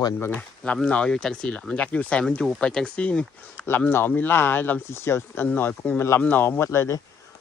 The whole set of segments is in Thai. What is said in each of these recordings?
คนเบิ่งไงลำหนออยู่จังซี่ล่ะมันอยากอยู่ใส่มันอยู่ไปจังซี่นี่ลำหนอมีหลายลำสีเขียวอันหน่อยพวกนี้มันลำหนอหมดเลยเด้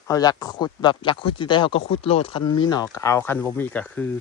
เขาอยากขุดแบบอยากขุดที่ได้เขาก็ขุดโลดคันมีหนอก็เอาคันบ่มีก็คือ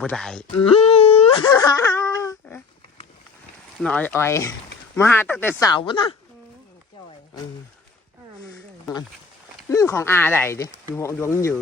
บ่ได้อื้อหน่อยอ้อยมาหาตั้งแต่เสาร์พุ่นนะจ่อยเอออ่ามันเลยนี่ของอาได้ดิดวงดวงอยู่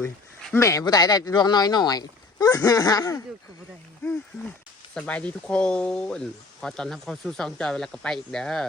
แหม่บ่ได้ได้ดวงน้อยหน่อยอยู่กับบ่ได้ สบายดีทุกคน ขอตอนรับเข้าสู่ซองจอยแล้วก็ไปอีกเด้อ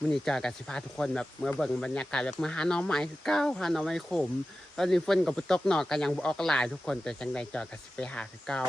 มื้อนี้จอยกับสิพาทุกคนแบบเมื่อเบิ่งบรรยากาศแบบมาหาหน้องใหม่คือเก้าหาหน้องใหม่ขมตอนนี้ฝนก็บ่ตกหนอกก็ยังบ่ออกหลายทุกคนแต่จังใดจอยก็สิไปหาคือเก่า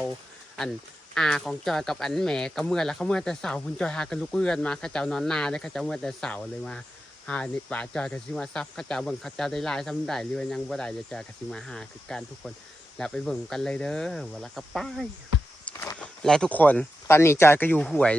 อันอาของจอยกับอันแหม่ก็เมื่อแล้วเขาเมื่อแต่เสาคุณจอยหากันลูกเอื้อนมาเขาเจ้านอนนาเลยเขาเจ้าเมื่อแต่เสาเลยมาหาในป่าจอยก็สิมาซับเขาเจ้าเบิ่งเขาเจ้าได้ลายทำได้หรือว่ายังบ่ได้เดี๋ยวจอยก็สิมาหาคือกันทุกคนแล้วไปเบิ่งกันเลยเด้อว่าแล้วก็ไป และทุกคน ตอนนี้จอยก็อยู่ห่วย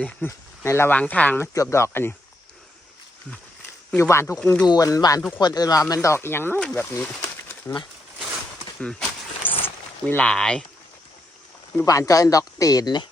ในระหว่างทางนะเกือบดอกอันนี้ อยู่บ้านทุกคนยูนบ้านทุกคนเออว่ามันดอกอย่างเนาะแบบนี้เห็นไหมอืมมีหลาย อยู่บ้านจอยอันดอกเตนเลย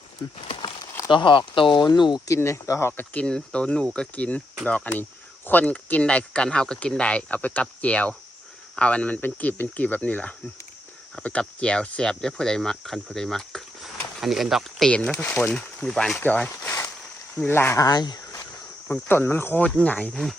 ตัวหอกตัวหนูกินเลยตัวหอกก็กิน ตัวหนูก็กิน ดอกอันนี้ คนกินได้กันเฮาก็กินได้เอาไปกับแจวเอาอันมันเป็นกีบเป็นกีบแบบนี้ล่ะ เอาไปกับแจวแสบได้อผู้ใดมักคันผู้ใดมัก อันนี้เป็นดอกเตนนะทุกคนอยู่บานจอย มีลายบางต้นมันโคตรใหญ่เลย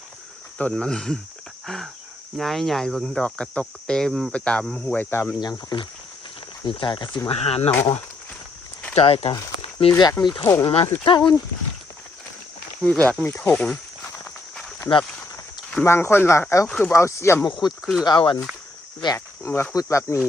ต้นมันใหญ่ใหญ่บางดอกกระตกเต็มไปตามห้วยตามอย่างพวกนี้นี่จอยกับสิมาหาหนอจอยกันมีแหวกมีถงมาคือเก้ามีแหวกมีถงแบบบางคนว่าเอ้าคือเอาเสียมมาขุดคือเอาอันแหวกมาขุดแบบนี้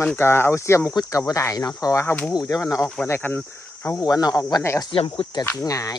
มันก็เอาเสียมขุดกับว่าได้เนาะเพราะว่าเขาบูฮูได้ว่าเนออกวันไหนคันเขาหัวเนาออกวันไหนเอาเสียมขุดกับสิง่าย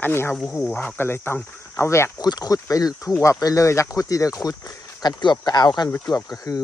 อันนี้เขาบูฮูเขาก็เลยต้องเอาแหวกขุดขุดไปทั่วไปเลยอยากขุดที่เดียวขุดกันจวบก็เอากันไปจวบก็คือ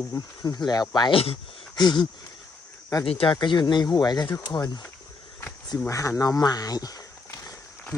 แล้วไปตอนนี้จอยก็อยู่ในหัวยเลยทุกคน สิมาหาหน้องไม้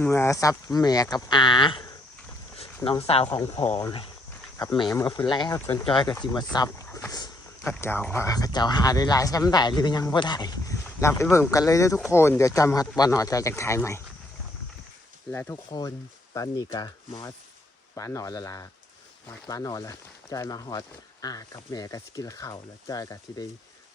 เมื่อซับแม่กับอา น้องสาวของพอเลยกับแม่เมื่อพุ่นแล้วจนจอยก็สิมาซับ ข้าเจ้าข้าเจ้าหาได้หลายซ้ำได้หรือยังบ่ได้เราไปเบิ่งกันเลยเด้อทุกคน เดี๋ยวจำฮัดบอลหน่อจะจากถ่ายใหม่ และทุกคนตอนนี้กะมอสป้าหนอละลามอสป้าหนอละจอยมาหอดอากับแม่กับสกินข้าวแล้วจอยกับสิได้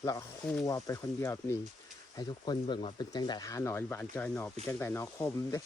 เลาะครัวไปคนเดียวแบนี้ให้ทุกคนเบิ่งว่าเป็นจังไดหาหนออยู่บ้านจอยหนอเป็นจังไดหนอคมเด้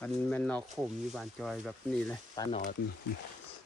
มันม่นหนอคมอยู่บ้านจอยแบบนี้เลยป้าหนอนี่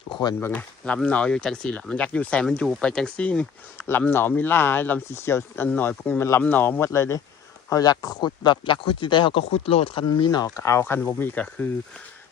ทุกคนเบิ่งไงลำหนออยู่จังซี่ละมันยากอยู่ใส่มันอยู่ไปจังซี่นี่ลำหนอมีลายลำสีเขียวอันหน่อยพวกนี้มันลำหนอหมดเลยเด้เขาอยากขุดแบบอยากขุดที่ได้เขาก็ขุดโลดคันมีหนอก็เอาคันบ่มีก็คือ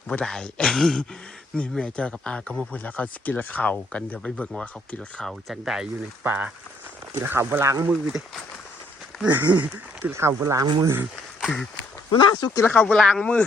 บ่ได้นี่แม่เจอกับอาก็มาพูดแล้วเขาสินกินข้ากันเดี๋ยวไปเบิ่งว่าเขากินละเข้าจังใดอยู่ในป่ากินข้าบล้างมือเด้กินข้าบล้างมือมันน่าสุกินข้าบล้างมือ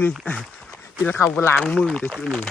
นี่กินแล้วเขาล้างมือแต่ที่นี่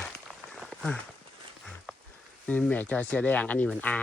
นี่แม่จอยเสียแดงอันนี้เหมือนอา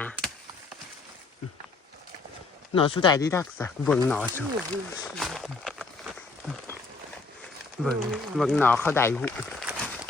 หนอสุดใดที่ทักษะเบิ่งหนอสุเบิ่งเบิ่งหนอเขาได้หุ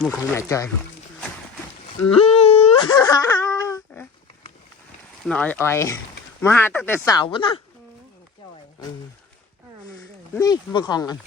มึงของแม่จอยอื้อหน่อยอ้อยมาหาตั้งแต่เสาร์พุ่นนะจ่อยเอออ่ามันเลยนี่เบิ่งของอัน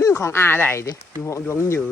นี่ของอาได้ดิดวงดวงอยู่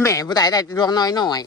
แหม่บ่ได้ได้ดวงน้อยหน่อย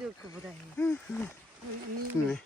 อยู่กับบ่ได้อันนี้นี่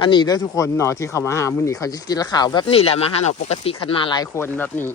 อันนี้เด้ทุกคนเนาะที่เขามาหามื้อนี้เขาจะกินข้าวแบบนี้แหละมาหาเนาะปกติคันมาหลายคนแบบนี้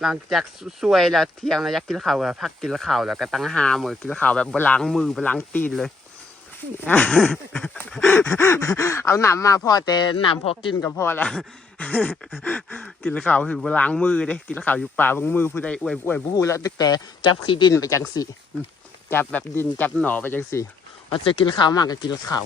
หลังจากซวยแล้วเที่ยงแล้วอยากกินข้าวก็พักกินข้าวแล้วก็ตั้งหามือกินข้าวแบบบล้างมือบล้างตีนเลย เอาหน้ำมาพอแต่หน้ำพอกินก็พอแล้ว กินข้าวคือบ่ล้างมือเด้กินข้าวอยู่ป่าบางมือผู้ใดอวยอวยผู้แล้วตั้งแต่จับขี้ดินไปจังสิจับแบบดินจับหน่อไปจังสิว่าจะกินข้าวมากก็กินข้าว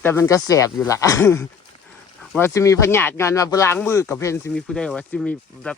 แต่มันก็แสบอยู่ละว่าสิมีพญาตงานว่าบล้างมือกับเพนสิมีผู้ใดว่าสิมีแบบ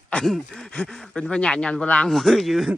เป็นพญาตงานบล้างมือยืน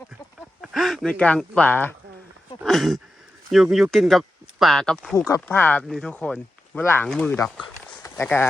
ในกลางป่าอยู่อยู่กินกับป่ากับภูกับผาพนี่ทุกคนบล้างมือดอก แต่ก็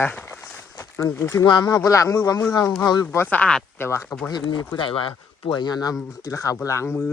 มันถึงว่าเขาบล้างมือว่ามือเขาเขาบ่สะอาด แต่ว่าก็บ่เห็นมีผู้ใดว่า ป่วยงานนำกินข้าวบล้างมือ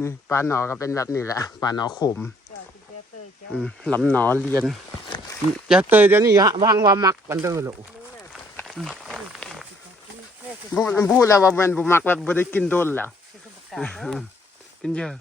นี่ปลาหนอก็เป็นแบบนี้แหละปลาหนอขมจ่อยกินเตยเตยจ้ะอืมลำหนอเรียนอย่าเตยเดี๋ยวนี้ฮะวางว่ามักบันเดอร์หรอมึงน่ะแม่คือพูดพูดแล้วว่ามันบุมักแบบบ่ได้กินโดนแล้วคือประกาศเนาะกินเยอะ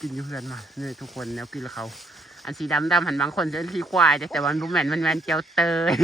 กินอยู่เพื่อนมาเนี่ยทุกคนแนวกินแล้วเขา อันสีดำดำหันบางคนจะที่ควายเด้อแต่วามันบุแมนมันแมนเจียวเตย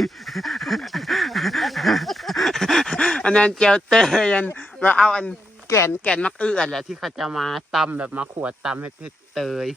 อันนั้นเจียวเตยอันว่าเอาอันแก่นแก่นมักอื้ออันแหละที่เขาจะมาตำแบบมาขวดตำให้เตย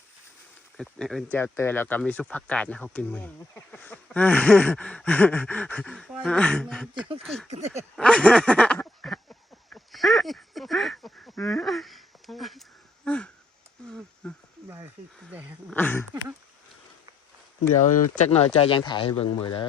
เอินเจียวเตยแล้วก็มีซุปผักกาดนะเขากินมือแม่นี้นควายแม่น เดี๋ยวจักหน่อยจอยยังถ่ายให้เบิ่งมือแล้ว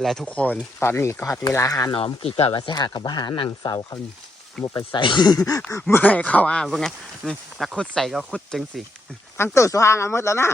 และทุกคนตอนนี้ก็หัดเวลาหาหนอมกี่จอดว่าสิหากับว่าหาหนังเฝ้าเขานี่บ่ไปใส่เมื่อให้เขาอ่านว่าไงนี่ตะคุดใส่ก็คุดจังสิทั้งตู้สุภามาหมดแล้วนะ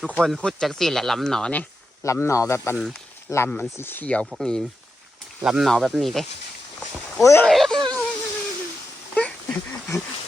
ทุกคนคุดจังสิแหละลำหนอเนี่ยลำหนอแบบอันลำอันสีเขียวพวกนี้ลำหนอแบบนี้เด้โอ้ย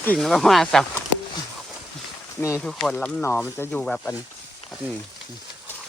กิ่งแล้วมาสับนี่ทุกคนลำหนอมันจะอยู่แบบอันแบบนี้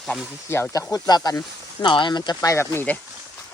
ลำสีเขียวจะคุดแบบอันหนอมันจะไปแบบนี้เด้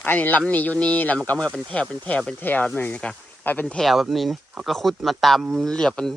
อันนี้ลำนี้อยู่นี่แล้วมันก็มือเป็นแถวเป็นแถวเป็นแถวแบบนี้นะครับไปเป็นแถวแบบนี้เขาก็คุดมาตามเรียบเป็น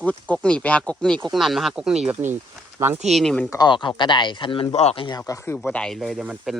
กุดกกหนีไปหากกหนีกกนั่นมาหากกหนีแบบนี้บางทีนี่มันก็ออกเขากระไดคันมันบออกเขาก็คือบ่ไดเลยเดี๋ยวมันเป็น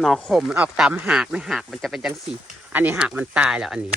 หนอขมมันออกตามหากไม่หากมันจะเป็นจังสีอันนี้หากมันตายแล้วอันนี้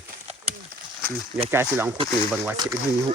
เดี๋ยวจสิลองคุดนี่เบิ่งว่าสิมีหุ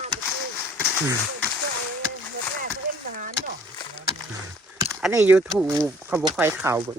อันนี้ YouTube เขาบ่ค่อยเข้าเบิ่ง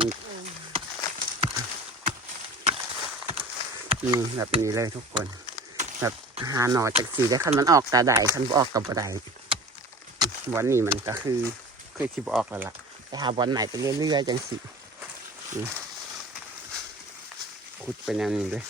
อืมแบบนี้เลยทุกคน แบบหาหนอจากสีได้คันมันออกกระไดคันบ่ออกกับบ่ไดวันนี้มันก็คือคือสิบออกแล้วล่ะไปหาวันใหม่ไปเรื่อยๆจังสิขุดเป็นอย่างนี้ด้วย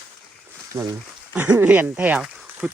เบิ่ง เรียนแถวขุด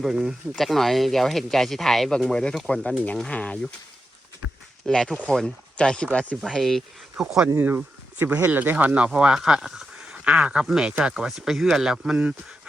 เบิ่งจักหน่อยเดี๋ยวเห็นจอยสิถ่ายเบิ่งมือด้วยทุกคนตอนนี้ยังหาอยู่ และทุกคนจอยคิดว่าสิบให้ทุกคนสิบเห็นแล้วได้ฮอนเนาะเพราะว่าค่ะอ่ากับแม่จอยก็ว่าสิไปเฮือนแล้ว มัน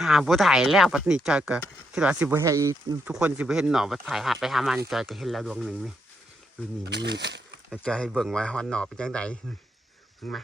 หาบ่ถ่ายแล้วปัดนี้จอยก็คิดว่าสิบให้ทุกคนสิบเห็นเนาะว่าถ่ายหาไปหามานจอยก็เห็นแล้วดวงหนึ่งนี่ดูนี่นี่จอยให้เบิ่งไว่าฮอนเนาะเป็นจังไดเห็นไหม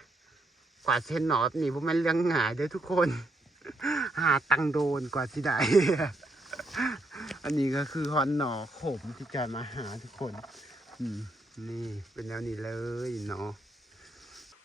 กว่าเห็นเนาะแบนี้บ่แม่นเรื่องง่ายเด้อทุกคน หาตังโดนกว่าสิได้ อันนี้ก็คือฮอนหนอขมที่จอยมาหาทุกคน อืม นี่เป็นแนวนี้เลยเนาะ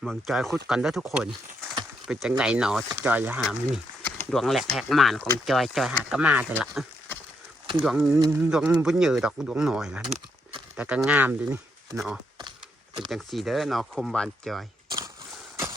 เมืองจอยคุดกันได้อทุกคน เป็นจังไงเนาะที่จอยจะหามันนี่ดวงแหลกแหกหมานของจอยจอยหากระมาแต่ละดวงดวงบนเหยอดอกดวงหน่อยละนี่แต่ก็งามดีนี่เนาะเป็นจังสีเด้อเนาะคมบานจอย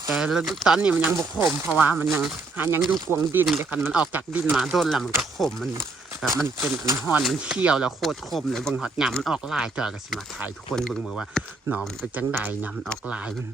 แต่ตอนนี้มันยังบกขมเพราะว่ามันยังหายังดูกวงดินเลยคันมันออกจากดินมาโดนแล้วมันก็ขมมันแบบมันเป็นอันห้อนมันเคี่ยวแล้วโคตรคมเลยบิ่งฮอตยามมันออกลายจอยกับสิมาถ่ายทุกคนเบิ่งมือว่าหนอมเป็นจังใดหยามมันออกลายมัน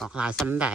ออกลายซ้ำใด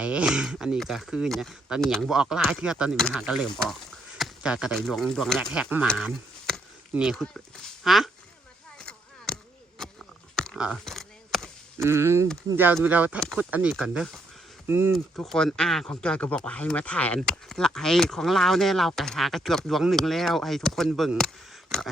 อันนี้ก็คือเนี่ยตอนนี้ยังบออกลายเทื่อตอนนี้มันหากระเริ่มออกจอยกระไดหลวงดวงแรกแหกหมานนี่คุณฮะอ่าอืมเดี๋ยวดูเราคุดอันนี้ก่อนเด้อ อืมทุกคนอ่าของจอยก็บอกว่าให้มาถ่ายอันละให้ของเราเนี่ยเราก็หากระจวบดวงหนึ่งแล้ว ให้ทุกคนเบิ่ง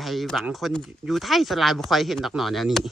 ให้หวังคนอยู่ไทยสลายบ่ค่อยเห็นดอกหนอนแนวนี้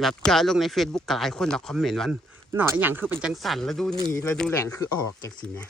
แบบจอยลงใน Facebook ก็หลายคนดอกคอมเมนต์ว่าหน่อยอย่างคือเป็นจังสันแล้วดูนี่แล้วดูแหลงคือออกจากสินะ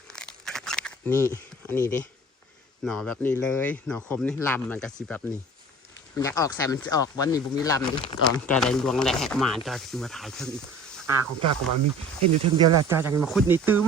นี่อันนี้ดิหน่อแบบนี้เลยหน่อคมนี่ลำมันก็สิแบบนี้มันอยากออกใส่มันจะออกวันนี้บุมีลำดิกองจอยแดงดวงแหลกหมานจอยก็สิมาถ่ายเชิงอีก อาของจอยก็ว่ามีเห็นอยู่เทิงเดียวแหละจอยจังมาคุดนี่ตื้ม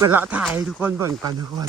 เวลาถ่ายทุกคนเบิ่งกันทุกคน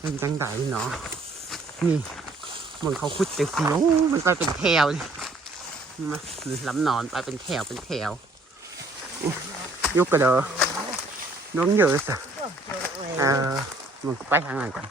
เป็นจังไดเนาะนี่เหมือนเขาขุดแต่สีโอ้มันไปเป็นแถวเลยมาหรือลำนอนไปเป็นแถวเป็นแถวยกกระเดอน้องเยอะสิเออมันไปทางไหนกัน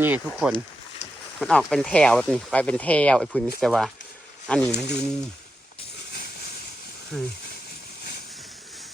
นี่ทุกคน มันออกเป็นแถวแบบนี้ ไปเป็นแถวไอ้พุนิสวาอันนี้มันอยู่นี่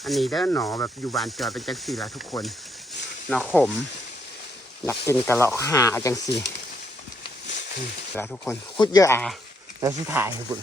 อันนี้เด้หนอแบบอยู่บานจอยเป็นจังสี่ละทุกคนหนอขมหลักกินกระเลาะหาเอาจังสีแล้วทุกคนคุดเยอะอะแล้วสุดท้ายบุญ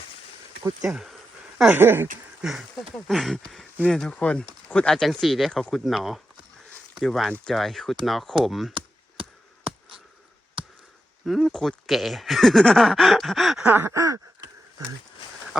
คุดเจอเนี่ยทุกคนคุดอาจังสีได้เขาคุดหนอ อยู่หวานจอยคุดหนอขมอืมโคตรแก่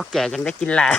เอาแก่ยังได้กินหลาย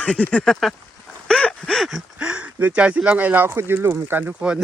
เดี๋ยวจอยสิลองไอ้เราขุดอยู่หลุมกันทุกคน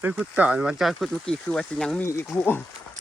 ไปขุดต่อวันจอยขุดเมื่อกี้คือว่าสิยังมีอีกหู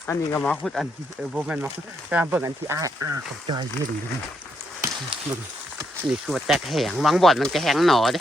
อันนี้ก็มาขุดอันเออโบแมนมาขุดกำลังเบิ่งอันที่อ้าอ้าของจอยยืนอยู่เลยนี่คือว่าแตกแหงวางบ่อนมันก็แหงหนอเด้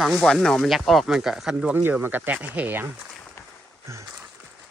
วางบ่อนหนอมันยักออกมันก็คันดวงเยอะมันก็แตกแหง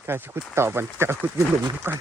จอยสิขุดต่อวันจอยขุดยู่หลุมก่อน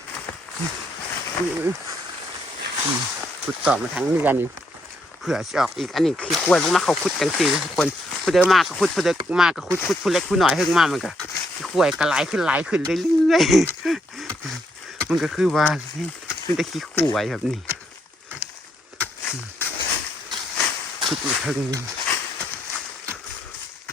อืม ขุดต่อมาทั้งเดือนนี่เผื่อจะออกอีกอันนี้คือควรพวกมาเขาขุดกันสิทุกคนผู้เดินมากก็ขุดผู้เดินมากก็ขุดขุดผู้เล็กผู้น้อยเพิ่งมามันก็คือควรก็ไหลขึ้นไหลขึ้นเรื่อยๆมันก็คือว่ามันจะขี้ขวยแบบนี้ขุดอยู่เทิง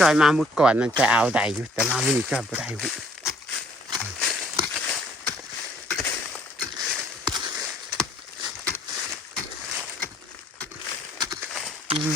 จอยมามื่อก่อนมันจะเอาได้อยู่แต่มาไม่มีจอยบ่ได้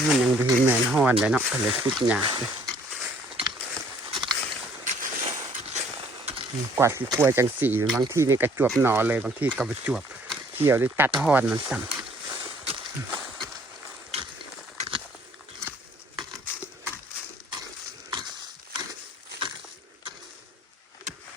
มันยังดูแมนฮอนเลยเนาะก็เลยพูดยากเลยกว่าสิกล้วยจังสีบางที่นี่กระจวบหนอเลยบางที่ก็ประจวบเที่ยวได้ตัดฮอนมันสั่ม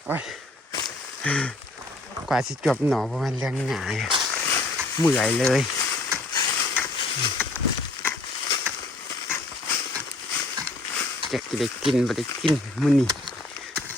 โอ้ยกว่าสิจวบหนอเพราะมันเรื่องง่ายเหมื่อยเลย จะกินได้กินบ่ได้กินมื้อนี้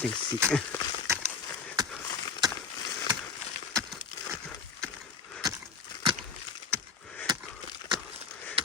จังสิ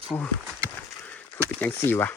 โอ้คือเป็นจังสี่วะ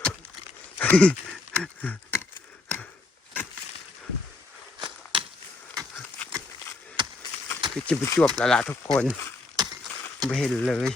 คือจะปจวบล้วล่ะทุกคนไม่เห็นเลย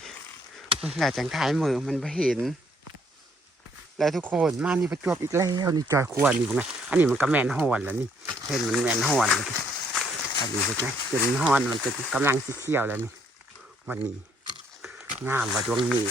หลาจังท้ายมือมันไม่เห็น แล้วทุกคนมานี่ประจวบอีกแล้วนี่จอยควรนี่เป็นไงอันนี้มันก็แมนฮอนแล้วนี่เห็นมันแมนฮอนแล้วอันนี้เป็นไงจนฮอนมันจะกำลังสีเขียวแล้วนี่วันนี้งามว่าดวงนี้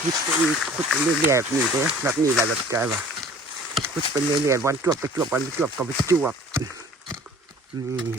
คุดไปคุดไปเรื่อยๆแบบนี้เด้แบบนี้แหละแบบจอยว่าคุดไปเรื่อยๆวันจวบประจวบวันประจวบก็ประจวบนี่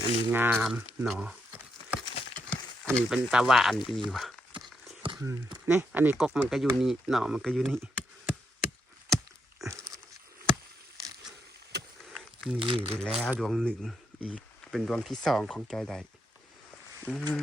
อันนี้งามเนาะอันนี้เป็นตะวันอันดีว่ะนี่อันนี้กกมันก็อยู่นี่หน่อมันก็อยู่นี่ นี่ไปแล้วดวงหนึ่ง อีกเป็นดวงที่สองของจอยใดอืม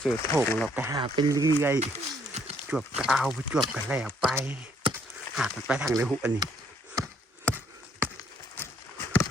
เจอโถงเราก็หาไปเรื่อยจวบก็เอาไปจวบก็แล้วไป หากันไปทางเดือหุอันนี้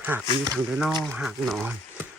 หากมันอยู่ทางเดือนอหากนอน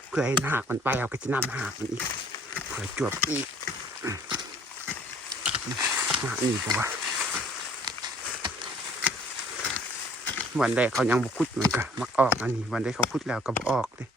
เพื่อให้หากมันไปเอาก็จะนำหากมันอีกเพื่อจวบอีกหากนี่ปะวะ วันใดเขายังบคุดเหมือนกันมักออกอันนี้วันใดเขาคุดแล้วก็บออกเลย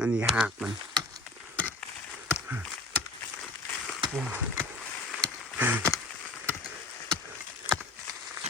อันนี้หากมัน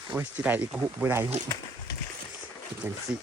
โอ้ยสิได้อีกหุบ่ได้หุเป็นจังสิ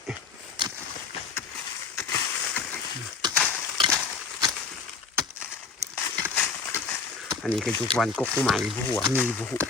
อันนี้ก็ยุควันกกใหม่ผัวมีผู้หัว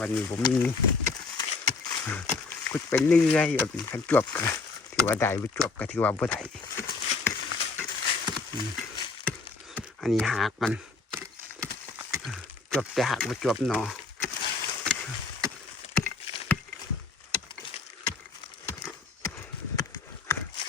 วันนี้ผมมีคุดไปเรื่อยแบบนี้คันจวบก็ถือว่าได้บ่จวบก็ถือว่าบ่ได้อันนี้หากมันจวบแต่หากบ่จวบหนอ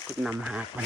คุดนำหากมัน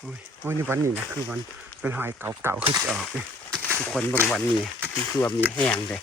โอ้ยโอ้ยในวันนี้นะคือวันเป็นหอยเก่าๆคือออกเนี่ยทุกคนบางวันนี้มันคือว่ามีแห้งเลย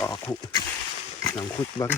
ออกหุลองคุดบ้าง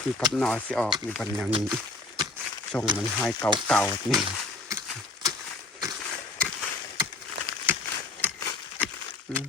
ที่กับหนอสิออกอยู่บนแนวนี้ส่งมันหอยเก่าๆนี่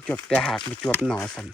จบแต่หากไปจวบหนอสัน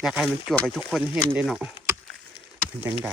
อยากให้มันจวบไปทุกคนเห็นได้เนาะ เป็นจังได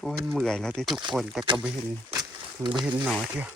โอ้ยเหมื่อยแล้วที่ทุกคนแต่ก็ไม่เห็นถึงไม่เห็นหนอเที่ยว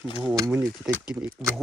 โอ้โหมันอยู่ที่ได้กินอีกโอ้โห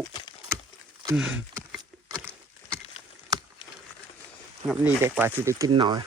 อืมงับนี่ได้กว่าที่ได้กินหนอย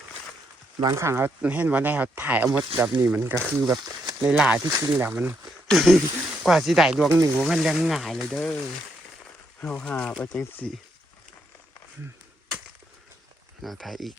บางครั้งเราเห็นว่าได้เขาถ่ายเอาหมดแบบนี้มันก็คือแบบในหลายที่จริงแล้วมัน กว่าสิได้ดวงหนึ่งว่ามันเลี้ยงง่ายเลยเด้อเฮาหาไปจังสิเราถ่ายอีก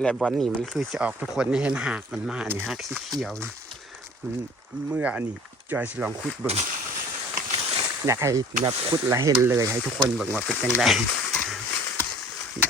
และบอลนี่มันคือจะออกทุกคนนี่เห็นหากมันมาอันนี้หากสีเขียวมันเมื่ออันนี้จอยสิลองคุดเบิ่งอยากให้แบบคุดและเห็นเลยให้ทุกคนเบิ่งว่าเป็นจังได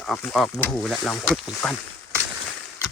ออกออกบูหูแล้วลองคุดผมก่อน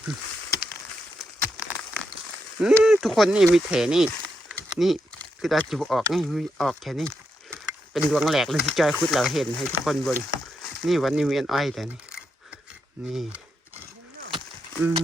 อืม ทุกคนนี่มีเถนี่ นี่คือตาจิบออกนี่มีออกแค่นี้ เป็นดวงแหลกเลยที่จอยคุดเราเห็นให้ทุกคนบิ่งนี่วันนี้มีอันอ้อยแต่นี่นี่อืม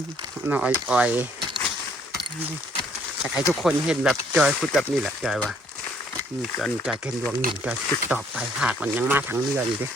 น้ออ้อยอ้อยอยากให้ทุกคนเห็นแบบจอยคุดแบบนี้แหละจอยว่าอืมจนจอยเห็นดวงหนึ่งจอยคุดต่อไปหากมันยังมาทั้งเรืออยู่ด้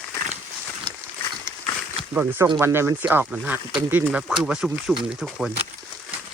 เบิ่งทรงวันใดมันสิออกมันหักเป็นดินแบบคือว่าซุ่มๆเลยทุกคน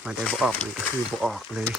วันใดบ่ออกมันก็คือบ่ออกเลย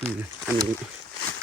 อืมอันนี้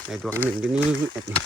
ในดวงหนึ่งอยู่นี่อันนี้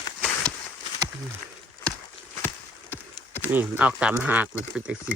นี่มันออกตามหากมันเป็นจังสิ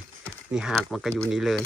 นี่หากมันก็อยู่นี่เลย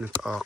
นึกออก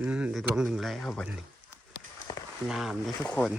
อืมได้ดวงหนึ่งแล้ววันนี้งามเลยทุกคน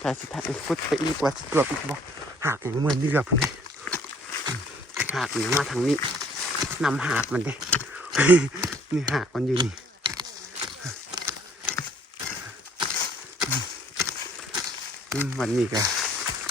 ถ้าสิทานฟุตไปอีกว่าสตัวอีกบอกหากอย่างเหมือนเรือพุ่นเลยหากมันมาทางนี้นำหากมันเด้ นี่หากมันอยู่นี่วันนี้ก็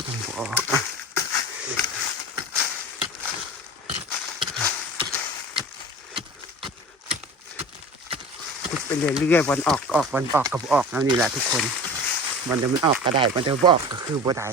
ต้องบออกอะขุดไปเรื่อยๆวันออกออกวันออกกับออกแล้วนี่แหละทุกคนวันเดียวมันออกก็ได้วันเดียวบออกก็คือบ่ได้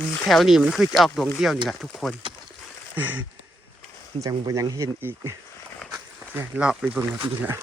อืมแถวนี้มันคือจออกดวงเดียวนี่แหละทุกคนมันจังบ่ยังเห็นอีกเนี่ยเลาะไปเบิ่งแบบนี้ละ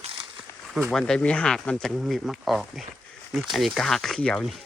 เบิ่งวันใดมีหากมันจังมีมักออกเลยนี่อันนี้ก็หากเขียวนี่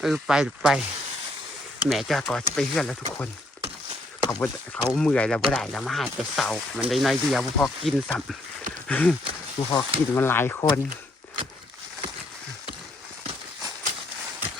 เออไปไปแม่จ้าก็จะไปเฮือนแล้วทุกคน เขาเขาเมื่อยแล้วบ่ได้แล้วมาหาแต่เสามันได้น้อยเดียวพอกินสัมพอกินมันหลายคน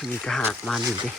นี่ก็หากมาอยู่ดิ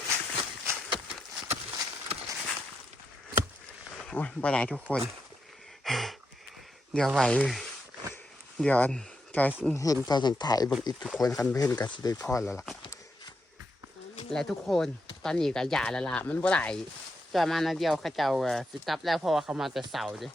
โอ้ยบ่ได้ทุกคน เดี๋ยวไหวเดี๋ยวอันจอยเห็นจอยจังถ่ายเบิ่งอีกทุกคนคันบ่เห็นก็สิได้พอแล้วล่ะ และทุกคนตอนนี้ก็หย่าแล้วล่ะมันบ่ได้จอยมานาเดียวเขาเจ้าก็สิกลับแล้วเพราะว่าเขามาแต่เสาร์เด้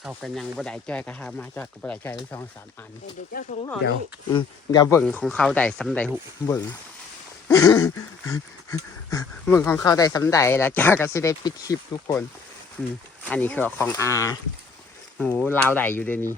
เขากันยังบ่ได้จอยก็หามาจอยก็บ่ได้จอยทั้งสองสามอัน เดี๋ยวเจ้าทงหน่อยเดี๋ยวอืมเดี๋ยวเบิ่งของเขาได้สำใดหุเบิ่งเบิ่งของเขาได้สำใดแล้วจ้าก็สิได้ปิดคลิปทุกคน อืมอันนี้คือของอาโหลาวได้อยู่เดี๋ยวนี้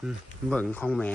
อืมเบิ่งของแม่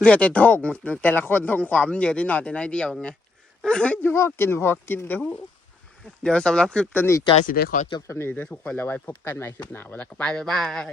เหลือแต่ทงแต่ละคนทงความเยอะนิดหน่อยแต่น้อยเดียวไงอยู่พอกินพอกินเดี๋ยวเดี๋ยวสำหรับคลิปตอนนี้จอยสิได้ขอจบสำนีด้วยทุกคนแล้วไว้พบกันใหม่คลิปหน้าวันละก็ไปบ๊ายบาย